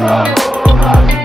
Bravo, Bravo.